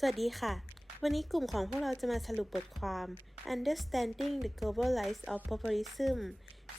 สวัสดีค่ะ วันนี้กลุ่มของพวกเราจะมาสรุปบทความ Understanding the Global Rise of Populism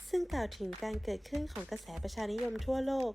ซึ่งกล่าวถึงการเกิดขึ้นของกระแสประชานิยมทั่วโลก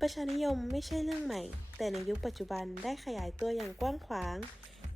ประชานิยมไม่ใช่เรื่องใหม่ แต่ในยุคปัจจุบันได้ขยายตัวอย่างกว้างขวาง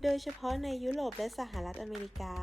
โดยเฉพาะในยุโรปและสหรัฐอเมริกา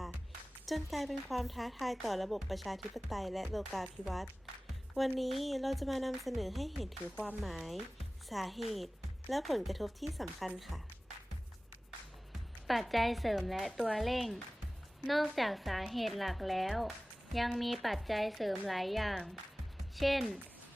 จนกลายเป็นความท้าทายต่อระบบประชาธิปไตยและโลกาภิวัตน์วันนี้เราจะมานำเสนอให้เห็นถึงความหมาย สาเหตุ และผลกระทบที่สำคัญค่ะ ปัจจัยเสริมและตัวเร่ง นอกจากสาเหตุหลักแล้ว ยังมีปัจจัยเสริมหลายอย่าง เช่น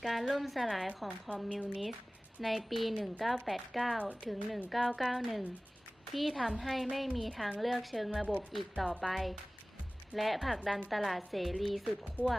การล่มสลายของคอมมิวนิสต์ในปี 1989 ถึง 1991 ที่ทำให้ไม่มีทางเลือกเชิงระบบอีกต่อไป และผลักดันตลาดเสรีสุดขั้ว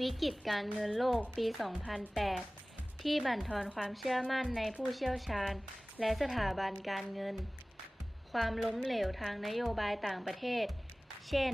วิกฤตการเงินโลกปี 2008 ที่บั่นทอนความเชื่อมั่นในผู้เชี่ยวชาญ และสถาบันการเงิน ความล้มเหลวทางนโยบายต่างประเทศ เช่น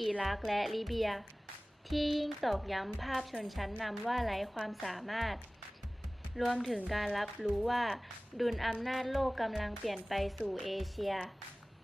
อิรักและลิเบีย ที่ยิ่งตอกย้ำภาพชนชั้นนำว่าไร้ความสามารถ รวมถึงการรับรู้ว่า ดุลอำนาจโลกกำลังเปลี่ยนไปสู่เอเชีย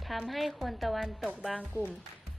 ทำให้คนตะวันตกบางกลุ่ม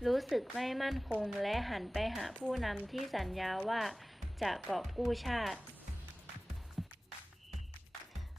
รู้สึกไม่มั่นคงและหันไปหาผู้นำที่สัญญาว่าจะกอบกู้ชาติ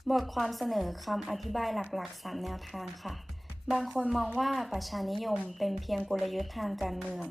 บทความเสนอคำอธิบายหลักๆ 3 แนวทางค่ะ บางคนมองว่าประชานิยมเป็นเพียงกลยุทธ์ทางการเมือง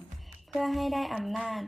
เพื่อให้ได้อำนาจ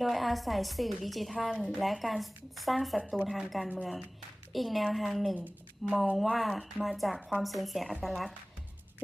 โดยอาศัยสื่อดิจิทัล และการสร้างศัตรูทางการเมือง อีกแนวทางหนึ่ง มองว่ามาจากความสูญเสียอัตลักษณ์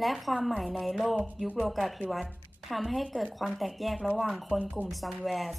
และความหมายในโลกยุคโลกาภิวัตน์ทำให้เกิดความแตกแยกระหว่างคนกลุ่ม somewheres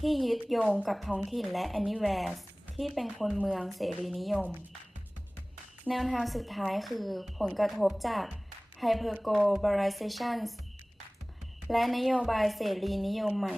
ที่ยึดโยงกับท้องถิ่นและ anywheres ที่เป็นคนเมืองเสรีนิยม แนวทางสุดท้ายคือผลกระทบจาก hyperglobalization และนโยบายเสรีนิยมใหม่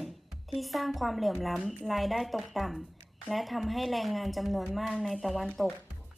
ที่สร้างความเหลื่อมล้ำ รายได้ตกต่ำ และทำให้แรงงานจำนวนมากในตะวันตก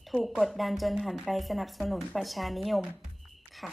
ถูกกดดันจนหันไปสนับสนุนประชานิยม ค่ะ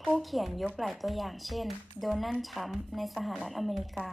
ผู้เขียนยกหลายตัวอย่างเช่น โดนัลด์ทรัมป์ในสหรัฐอเมริกา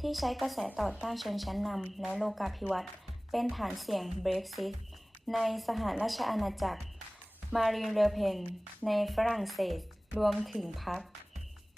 ที่ใช้กระแสต่อต้านชนชั้นนำและโลกาภิวัตน์เป็นฐานเสียง Brexit ในสหราชอาณาจักร มารีนเลเพนในฝรั่งเศสรวมถึงพรรค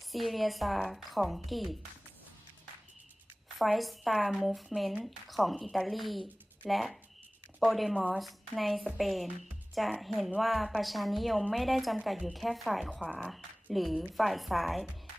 ซีเรียซาของกรีก Five Star Movement ของอิตาลี และโปเดมอสในสเปน จะเห็นว่าประชานิยมไม่ได้จำกัดอยู่แค่ฝ่ายขวา หรือฝ่ายซ้าย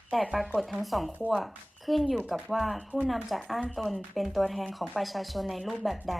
แต่ปรากฏทั้งสองขั้วขึ้นอยู่กับว่าผู้นำจะอ้างตนเป็นตัวแทนของประชาชนในรูปแบบใด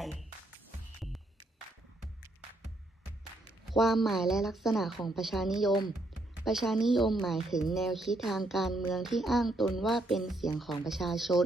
ความหมายและลักษณะของประชานิยม ประชานิยมหมายถึงแนวคิดทางการเมืองที่อ้างตนว่าเป็นเสียงของประชาชน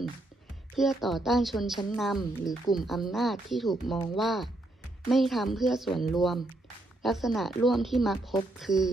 เพื่อต่อต้านชนชั้นนำหรือกลุ่มอำนาจที่ถูกมองว่า ไม่ทำเพื่อส่วนรวม ลักษณะร่วมที่มักพบคือ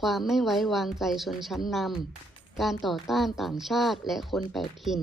ความไม่ไว้วางใจชนชั้นนำการต่อต้านต่างชาติและคนแปลกถิ่น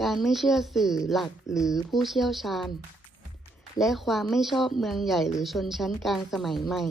การไม่เชื่อสื่อหลักหรือผู้เชี่ยวชาญ และความไม่ชอบเมืองใหญ่หรือชนชั้นกลางสมัยใหม่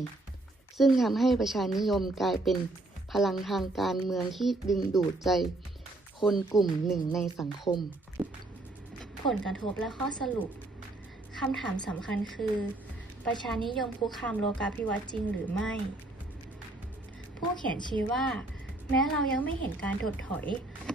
ซึ่งทำให้ประชานิยมกลายเป็นพลังทางการเมืองที่ดึงดูดใจ คนกลุ่มหนึ่งในสังคม ผลกระทบและข้อสรุปคำถามสำคัญคือ ประชานิยมคุกคามโลกาภิวัตน์จริงหรือไม่ ผู้เขียนชี้ว่า แม้เรายังไม่เห็นการถดถอย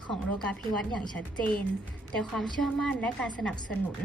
ของโลกาภิวัตน์อย่างชัดเจน แต่ความเชื่อมั่นและการสนับสนุน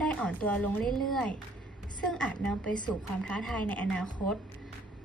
ได้อ่อนตัวลงเรื่อยๆ ซึ่งอาจนำไปสู่ความท้าทายในอนาคต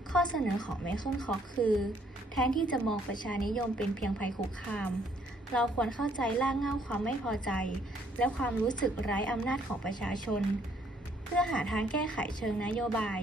ข้อเสนอของไมเคิลคอคือ แทนที่จะมองประชานิยมเป็นเพียงภัยคุกคาม เราควรเข้าใจรากเง้าความไม่พอใจ และความรู้สึกไร้อำนาจของประชาชน เพื่อหาทางแก้ไขเชิงนโยบาย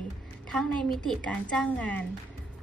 ทั้งในมิติการจ้างงาน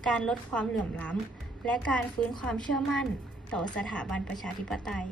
การลดความเหลื่อมล้ำและการฟื้นความเชื่อมั่นต่อสถาบันประชาธิปไตย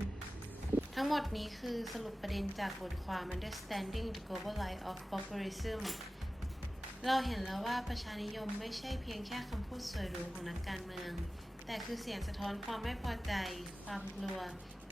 ทั้งหมดนี้คือสรุปประเด็นจากบทความ Understanding the Global Rise of Populism เราเห็นแล้วว่าประชานิยมไม่ใช่เพียงแค่คำพูดสวยหรูของนักการเมือง แต่คือเสียงสะท้อนความไม่พอใจ ความกลัว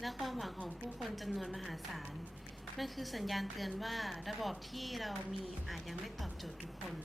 และความหวังของผู้คนจำนวนมหาศาล มันคือสัญญาณเตือนว่าระบอบที่เรามีอาจยังไม่ตอบโจทย์ทุกคน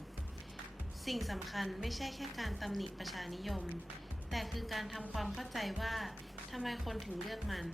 สิ่งสำคัญไม่ใช่แค่การตำหนิประชานิยม แต่คือการทำความเข้าใจว่าทำไมคนถึงเลือกมัน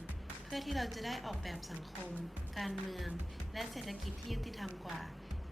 พื่อที่เราจะได้ออกแบบสังคม การเมือง และเศรษฐกิจที่ยุติธรรมกว่า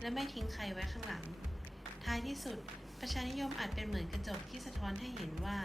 และไม่ทิ้งใครไว้ข้างหลัง ท้ายที่สุด ประชานิยมอาจเป็นเหมือนกระจกที่สะท้อนให้เห็นว่า